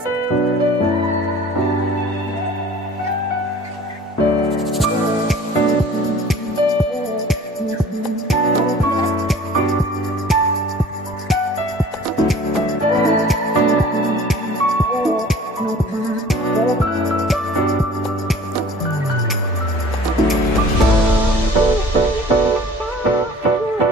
podcast.